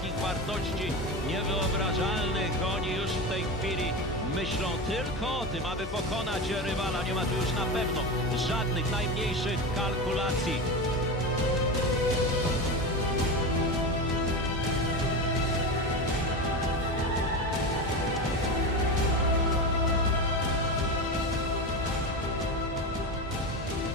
takich wartości niewyobrażalnych. Oni już w tej chwili myślą tylko o tym, aby pokonać rywala. Nie ma tu już na pewno żadnych najmniejszych kalkulacji.